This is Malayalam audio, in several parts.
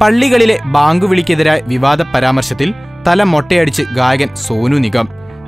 പള്ളികളിലെ ബാങ്ക് വിളിക്കെതിരായ വിവാദ പരാമർശത്തിൽ തല മൊട്ടയടിച്ച് ഗായകൻ സോനു നിഗം.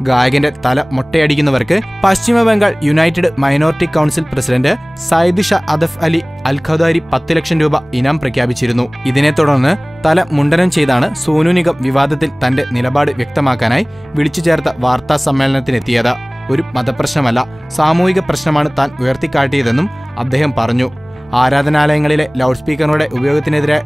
ഗായകന്റെ തല മൊട്ടയടിക്കുന്നവർക്ക് Paschimbangal united minority council president Syed Shah Adaf Ali Alqadri പത്ത് ലക്ഷം രൂപ ഇനാം പ്രഖ്യാപിച്ചിരുന്നു. ഇതിനെ തുടർന്ന് തല മുണ്ടനം ചെയ്താണ് സോനു നിഗം വിവാദത്തിൽ തന്റെ നിലപാട് വ്യക്തമാക്കാനായി വിളിച്ചു ചേർത്ത വാർത്താ സമ്മേളനത്തിനെത്തിയത്. ഒരു മതപ്രശ്നമല്ല സാമൂഹിക പ്രശ്നമാണ് താൻ ഉയർത്തിക്കാട്ടിയതെന്നും അദ്ദേഹം പറഞ്ഞു. ആരാധനാലയങ്ങളിലെ ലൗഡ് സ്പീക്കറുടെ ഉപയോഗത്തിനെതിരെ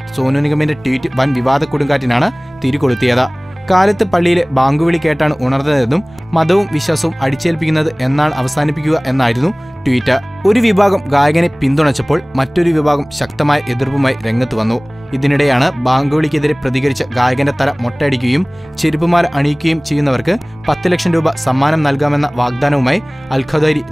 സോനു നിഗമിന്റെ ട്വീറ്റ് വൻ വിവാദ കൊടുങ്കാറ്റിനാണ് തിരികൊളുത്തിയത്. കാലത്ത് പള്ളിയിലെ ബാങ്കുവിളി കേട്ടാണ് ഉണർന്നതെന്നും മതവും വിശ്വാസവും അടിച്ചേൽപ്പിക്കുന്നത് എന്നാണ് അവസാനിപ്പിക്കുക എന്നായിരുന്നു ട്വീറ്റ്. ഒരു വിഭാഗം ഗായകനെ പിന്തുണച്ചപ്പോൾ മറ്റൊരു വിഭാഗം ശക്തമായ എതിർപ്പുമായി രംഗത്ത് വന്നു. ഇതിനിടെയാണ് ബാങ്കുവിളിക്കെതിരെ പ്രതികരിച്ച ഗായകന്റെ തല മൊട്ടയടിക്കുകയും ചെരുപ്പുമാല അണിയിക്കുകയും ചെയ്യുന്നവർക്ക് പത്ത് ലക്ഷം രൂപ സമ്മാനം നൽകാമെന്ന വാഗ്ദാനവുമായി അൽഖദരി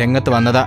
രംഗത്ത് വന്നത്.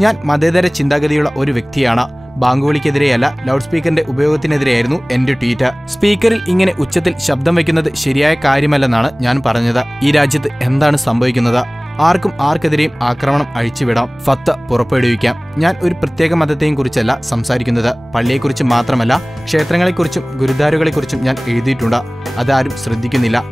ഞാൻ മതേതര ചിന്താഗതിയുള്ള ഒരു വ്യക്തിയാണ്. ബാങ്കുവിളിക്കെതിരെയല്ല ലൗഡ് സ്പീക്കറിന്റെ ഉപയോഗത്തിനെതിരെയായിരുന്നു എന്റെ ട്വീറ്റ്. സ്പീക്കറിൽ ഇങ്ങനെ ഉച്ചത്തിൽ ശബ്ദം വയ്ക്കുന്നത് ശരിയായ കാര്യമല്ലെന്നാണ് ഞാൻ പറഞ്ഞത്. ഈ രാജ്യത്ത് എന്താണ് സംഭവിക്കുന്നത്? ആർക്കും ആർക്കെതിരെയും ആക്രമണം അഴിച്ചുവിടാം. ഫത്ത് പുറപ്പെടുവിക്കാം. ഞാൻ ഒരു പ്രത്യേക മതത്തെയും കുറിച്ചല്ല സംസാരിക്കുന്നത്. പള്ളിയെക്കുറിച്ച് മാത്രമല്ല ക്ഷേത്രങ്ങളെക്കുറിച്ചും ഗുരുദ്വാരകളെക്കുറിച്ചും ഞാൻ എഴുതിയിട്ടുണ്ട്. അതാരും ശ്രദ്ധിക്കുന്നില്ല.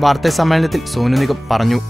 വാർത്താ സമ്മേളനത്തിൽ സോനു നിഗം പറഞ്ഞു.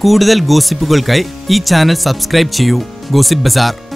കൂടുതൽ ഗോസിപ്പുകൾക്കായി ഈ ചാനൽ സബ്സ്ക്രൈബ് ചെയ്യൂ. Gossip bazaar.